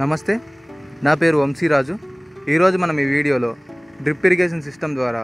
నమస్తే నా పేరు వంశీరాజు. ఈరోజు మనం ఈ వీడియోలో డ్రిప్ ఇరిగేషన్ సిస్టమ్ ద్వారా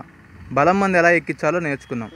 బలం మంది ఎలా ఎక్కించాలో నేర్చుకున్నాం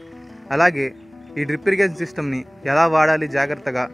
అలాగే ఈ డ్రిప్ ఇరిగేషన్ సిస్టమ్ని ఎలా వాడాలి జాగ్రత్తగా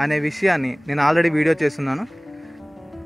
అనే విషయాన్ని నేను ఆల్రెడీ వీడియో చేస్తున్నాను.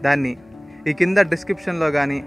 దాన్ని ఈ కింద డిస్క్రిప్షన్లో కానీ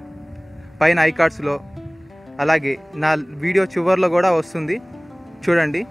పైన ఐకార్డ్స్లో అలాగే నా వీడియో చివరిలో కూడా వస్తుంది. చూడండి.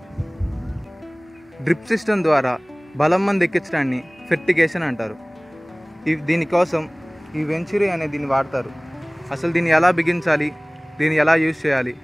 డ్రిప్ సిస్టమ్ ద్వారా బలం మంది ఎక్కించడాన్ని ఫెర్టిగేషన్ అంటారు. దీనికోసం ఈ వెంచురీ అనే దీన్ని వాడతారు. అసలు దీన్ని ఎలా బిగించాలి? దీన్ని ఎలా యూజ్ చేయాలి?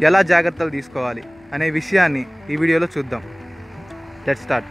ఎలా జాగ్రత్తలు తీసుకోవాలి? అనే విషయాన్ని ఈ వీడియోలో చూద్దాం. Let start.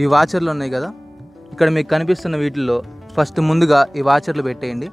ఈ వాచర్లు ఉన్నాయి కదా? ఇక్కడ మీకు కనిపిస్తున్న వీటిల్లో ఫస్ట్ ముందుగా ఈ వాచర్లు పెట్టేయండి.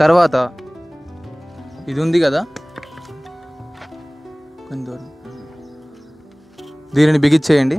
తర్వాత ఇది ఉంది కదా. కొంచెం దూరం దీనిని బిగిచ్చేయండి.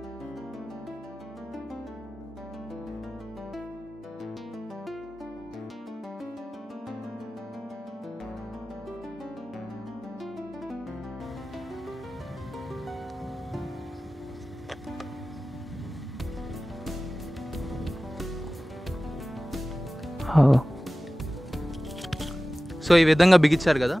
సో ఈ విధంగా బిగించారు కదా?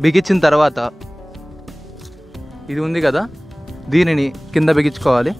బిగించిన తర్వాత ఇది ఉంది కదా? దీనిని కింద బిగించుకోవాలి.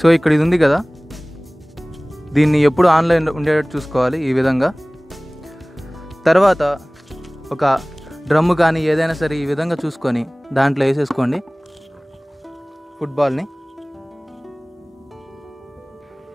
సో ఇక్కడ ఇది ఉంది కదా? దీన్ని ఎప్పుడు ఆన్లైన్ ఉండేటట్టు చూసుకోవాలి ఈ విధంగా. తర్వాత ఒక డ్రమ్ము కానీ ఏదైనా సరే ఈ విధంగా చూసుకొని దాంట్లో వేసేసుకోండి. ఫుట్బాల్ని.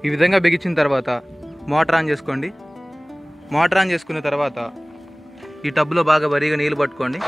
ఈ విధంగా బిగించిన తర్వాత మోటార్ ఆన్ చేసుకోండి. మోటార్ ఆన్ చేసుకున్న తర్వాత ఈ టబ్లో బాగా వరిగా నీళ్ళు పట్టుకోండి.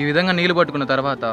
ఈ విధంగా నీళ్ళు పట్టుకున్న తర్వాత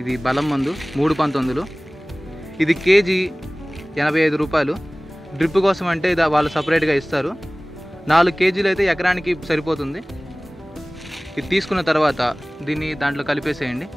ఇది బలం మందు మూడు పంతొమ్మిదిలో. ఇది కేజీ ఎనభై ఐదు రూపాయలు. డ్రిప్ కోసం అంటే ఇది వాళ్ళు సపరేట్గా ఇస్తారు. నాలుగు కేజీలు అయితే ఎకరానికి సరిపోతుంది. ఇది తీసుకున్న తర్వాత దీన్ని దాంట్లో కలిపేసేయండి.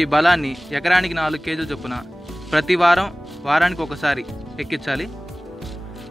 ఈ బలాన్ని ఎకరానికి నాలుగు కేజీలు చొప్పున ప్రతి వారం వారానికి ఒకసారి ఎక్కించాలి.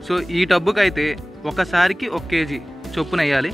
సో ఈ టబ్బుకైతే ఒకసారికి ఒక కేజీ చొప్పున వేయాలి.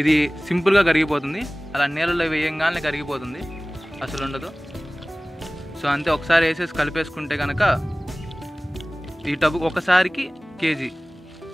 ఇది సింపుల్గా కరిగిపోతుంది. అలా నీళ్ళలో వేయంగానే కరిగిపోతుంది. అసలు ఉండదు. సో అంతే ఒకసారి వేసేసి కలిపేసుకుంటే కనుక ఈ టబ్బు ఒకసారికి కేజీ.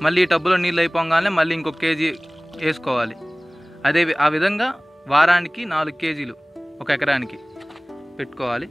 మళ్ళీ ఈ టబ్బులో నీళ్ళు అయిపోగానే మళ్ళీ ఇంకొక కేజీ వేసుకోవాలి. అదే వి- ఆ విధంగా వారానికి నాలుగు కేజీలు ఒక ఎకరానికి పెట్టుకోవాలి.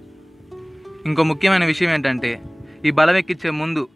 ఇంకో ముఖ్యమైన విషయం ఏంటంటే ఈ బలం ఎక్కించే ముందు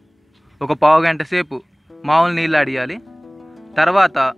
ఒక పావు గంట సేపు మామూలు నీళ్ళు అడియాలి తర్వాత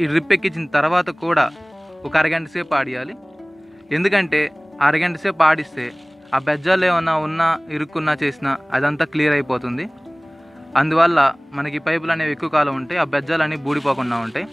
ఈ డ్రిప్ ఎక్కించిన తర్వాత కూడా ఒక అరగంట సేపు ఆడియాలి. ఎందుకంటే అరగంట సేపు ఆడిస్తే ఆ బెజ్జాలు ఏమన్నా ఉన్నా ఇరుక్కున్నా చేసినా అదంతా క్లియర్ అయిపోతుంది. అందువల్ల మనకి పైపులు అనేవి ఎక్కువ కాలం ఉంటాయి ఆ బెజ్జాలు అనేవి బూడిపోకుండా ఉంటాయి.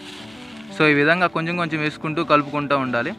సో ఈ విధంగా కొంచెం కొంచెం వేసుకుంటూ కలుపుకుంటూ ఉండాలి.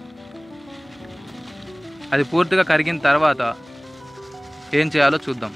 అది పూర్తిగా కరిగిన తర్వాత ఏం చేయాలో చూద్దాం.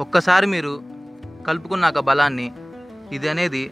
ఒక్కసారి మీరు కలుపుకున్నాక బలాన్ని ఇది అనేది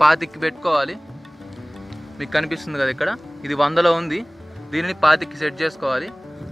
పాతికి పెట్టుకోవాలి. మీకు కనిపిస్తుంది కదా ఇక్కడ? ఇది వందలో ఉంది. దీనిని పాతికి సెట్ చేసుకోవాలి.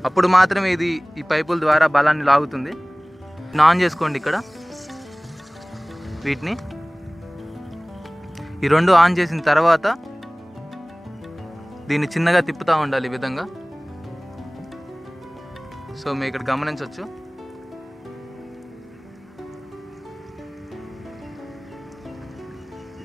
అప్పుడు మాత్రమే ఇది ఈ పైపుల ద్వారా బలాన్ని లాగుతుంది. ఆన్ చేసుకోండి ఇక్కడ. వీటిని. ఈ రెండు ఆన్ చేసిన తర్వాత దీన్ని చిన్నగా తిప్పుతూ ఉండాలి ఈ విధంగా. సో మీరు ఇక్కడ గమనించవచ్చు.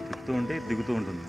తిప్పుతూ ఉంటే దిగుతూ ఉంటుంది.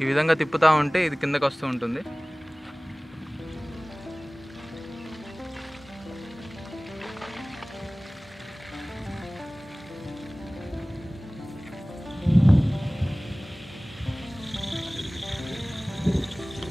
ఈ విధంగా తిప్పుతూ ఉంటే ఇది కిందకు వస్తూ ఉంటుంది.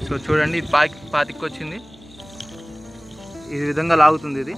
సో చూడండి ఇది పాకి పాతికి వచ్చింది ఈ విధంగా లాగుతుంది ఇది.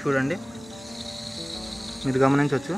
చూడండి. మీరు గమనించవచ్చు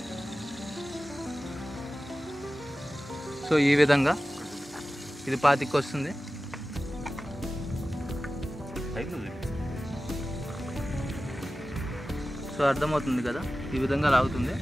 సో ఈ విధంగా ఇది పాతికి వస్తుంది. సో అర్థమవుతుంది కదా? ఈ విధంగా లాగుతుంది.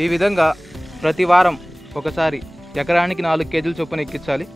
ఈ విధంగా ప్రతి వారం ఒకసారి ఎకరానికి నాలుగు కేజీలు చొప్పున ఎక్కించాలి.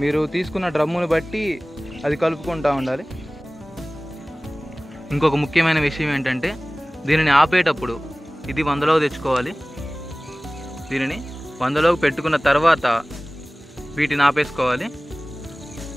మీరు తీసుకున్న డ్రమ్మును బట్టి అది కలుపుకుంటూ ఉండాలి. ఇంకొక ముఖ్యమైన విషయం ఏంటంటే దీనిని ఆపేటప్పుడు ఇది వందలో తెచ్చుకోవాలి. దీనిని వందలోకి పెట్టుకున్న తర్వాత వీటిని ఆపేసుకోవాలి.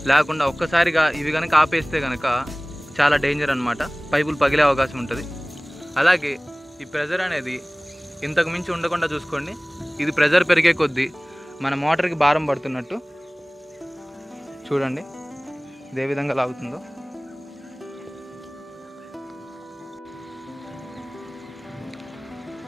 లేకుండా ఒక్కసారిగా ఇవి కనుక ఆపేస్తే కనుక చాలా డేంజర్ అనమాట పైపులు పగిలే అవకాశం ఉంటుంది. అలాగే ఈ ప్రెజర్ అనేది ఇంతకు మించి ఉండకుండా చూసుకోండి. ఇది ప్రెజర్ పెరిగే కొద్దీ మన మోటార్కి భారం పడుతున్నట్టు చూడండి. ఇదే విధంగా లాగుతుందో.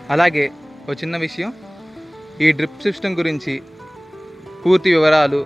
అలాగే ఒక చిన్న విషయం. ఈ డ్రిప్ సిస్టమ్ గురించి పూర్తి వివరాలు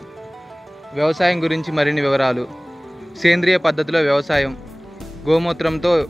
వ్యవసాయం గురించి మరిన్ని వివరాలు సేంద్రియ పద్ధతిలో వ్యవసాయం గోమూత్రంతో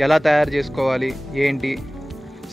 ఎలా తయారు చేసుకోవాలి ఏంటి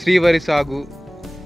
శ్రీవరి సాగు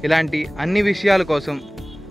ఇలాంటి అన్ని విషయాల కోసం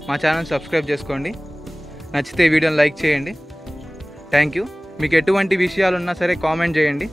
మా ఛానల్ సబ్స్క్రైబ్ చేసుకోండి. నచ్చితే వీడియోని లైక్ చేయండి. Thank you. మీకు ఎటువంటి విషయాలు ఉన్నా సరే కామెంట్ చేయండి.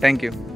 Thank you.